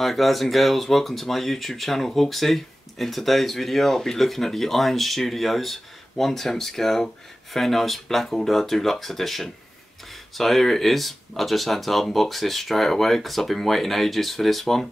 Hi guys and girls, welcome to my YouTube channel Hawkesy. In today's video I'll be looking at the Iron Studios 1 10th scale Thanos Black Order Deluxe Edition. So here it is, I just had to unbox this straight away because I've been waiting ages for this one.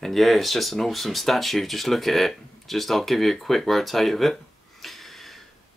And yeah, it's just an awesome statue, just look at it. Just I'll give you a quick rotate of it.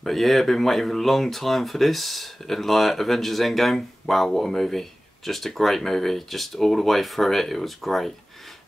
But yeah, I've been waiting a long time for this. And like Avengers Endgame, wow what a movie. Just a great movie, just all the way through it, it was great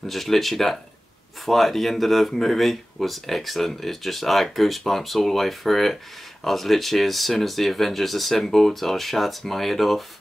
and just literally that fight at the end of the movie was excellent. It's just I had goosebumps all the way through it. I was literally as soon as the Avengers assembled, I was shouting my head off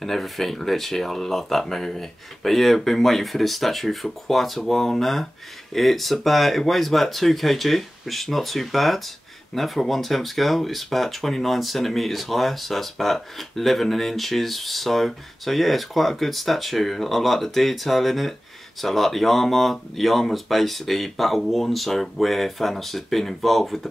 and everything. Literally, I love that movie. But yeah, I've been waiting for this statue for quite a while now. It's about it weighs about two kg, which is not too bad. Now for a 1 10th scale, it's about 29 centimeters high, so that's about 11 inches. So, so yeah, it's quite a good statue. I like the detail in it. So like the armour, the armour is basically battle worn, so where Thanos has been involved with the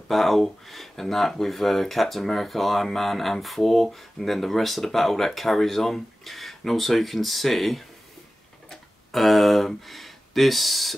battle and that with uh, Captain America, Iron Man and Thor and then the rest of the battle that carries on. And also you can see um, this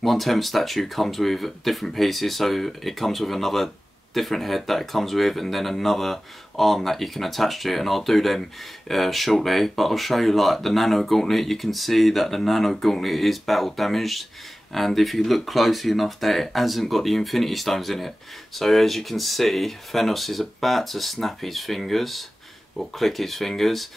1 10th statue comes with different pieces, so it comes with another different head that it comes with and then another arm that you can attach to it and I'll do them uh, shortly. But I'll show you like the nano gauntlet. You can see that the nano gauntlet is battle damaged and if you look closely enough that it hasn't got the infinity stones in it. So as you can see Thanos is about to snap his fingers or click his fingers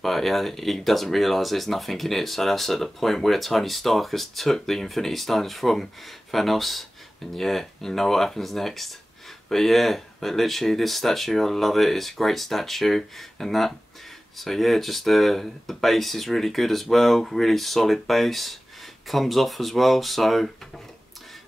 but yeah he doesn't realise there's nothing in it. So that's at the point where Tony Stark has took the infinity stones from Thanos and yeah you know what happens next but yeah, but literally this statue, I love it. It's a great statue and that. So yeah, just the the base is really good as well. Really solid base. Comes off as well. So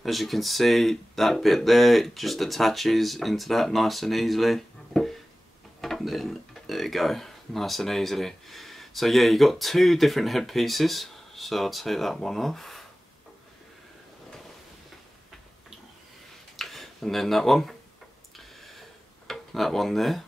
as you can see, that bit there just attaches into that nice and easily. And then there you go, nice and easily. So yeah, you've got two different headpieces. So I'll take that one off. And then that one. That one there.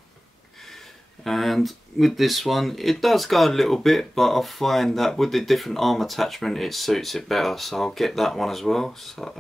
And with this one it does go a little bit but I find that with the different arm attachment it suits it better. So I'll get that one as well. So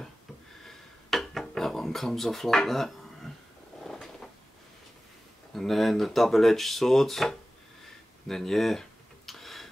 that one comes off like that. And then the double-edged swords. And then yeah.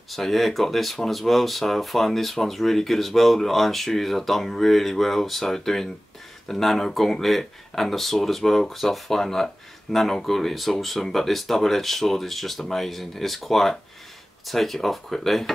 So yeah got this one as well. So I find this one's really good as well. The iron shoes are done really well. So doing the nano gauntlet and the sword as well because I find that nano gauntlet is awesome but this double-edged sword is just amazing. It's quite take it off quickly.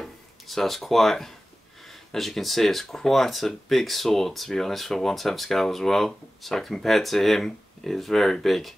So it's quite as you can see it's quite a big sword to be honest for 1 10th scale as well. So compared to him it's very big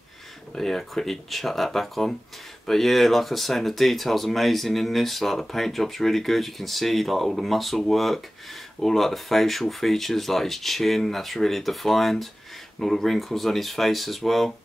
but yeah quickly shut that back on. But yeah like I was saying the details amazing in this. Like the paint job's really good. You can see like all the muscle work all like the facial features like his chin that's really defined and all the wrinkles on his face as well.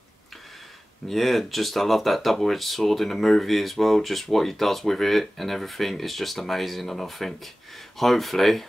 Yeah just I love that double-edged sword in the movie as well. Just what he does with it and everything is just amazing and I think hopefully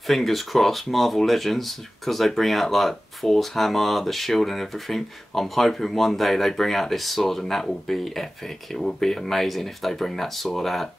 fingers crossed Marvel Legends because they bring out like Thor's hammer the shield and everything I'm hoping one day they bring out this sword and that will be epic. It will be amazing if they bring that sword out.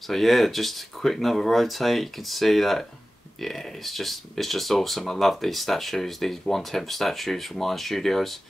So yeah just a quick another rotate you can see that yeah it's just it's just awesome. I love these statues these 1 10th statues from Iron Studios.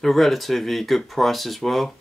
They're relatively good price as well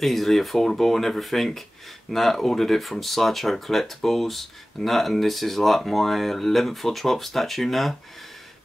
easily affordable and everything. And that ordered it from Sideshow Collectibles. And that and this is like my 11th or 12th statue now.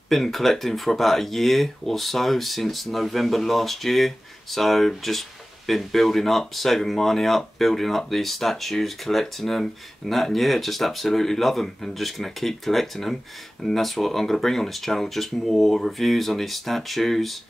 Been collecting for about a year or so since November last year. So just been building up, saving money up, building up these statues, collecting them and that. And yeah just absolutely love them and just to keep collecting them and that's what I'm to bring on this channel just more reviews on these statues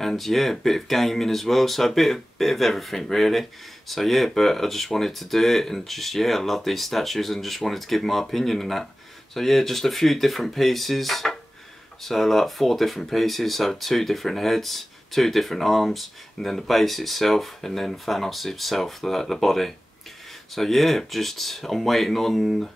and yeah a bit of gaming as well. So a bit of, bit of everything really. So yeah but I just wanted to do it and just yeah I love these statues and just wanted to give my opinion on that. So yeah just a few different pieces. So like four different pieces. So two different heads two different arms and then the base itself and then Thanos itself the, the body. So yeah, just I'm waiting on,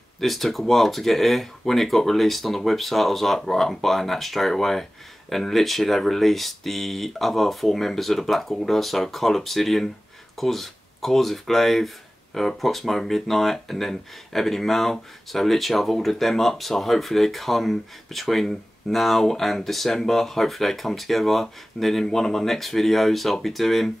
this took a while to get here. When it got released on the website I was like right I'm buying that straight away and literally they released the other four members of the Black Order, so Cull Obsidian, Cause, Corvus Glaive, uh, Proxima Midnight and then Ebony Maw. So literally I've ordered them up so hopefully they come between now and December. Hopefully they come together and then in one of my next videos I'll be doing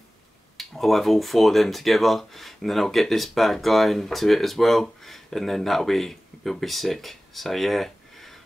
I'll have all four of them together and then I'll get this bad guy into it as well and then that'll be it'll be sick. So yeah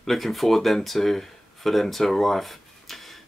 looking forward them to for them to arrive.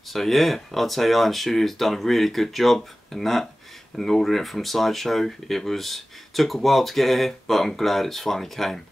So yeah I'd say Iron Studio's done a really good job in that and ordering it from Sideshow. It was took a while to get here but I'm glad it's finally came.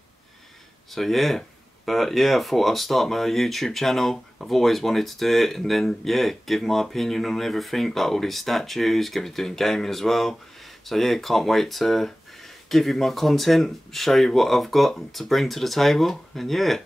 So yeah but yeah, I thought I'll start my YouTube channel. I've always wanted to do it and then yeah, give my opinion on everything, like all these statues, gonna be doing gaming as well. So yeah, can't wait to give you my content, show you what I've got to bring to the table and yeah.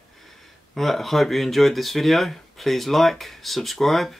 Right, I hope you enjoyed this video. Please like, subscribe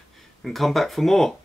and come back for more.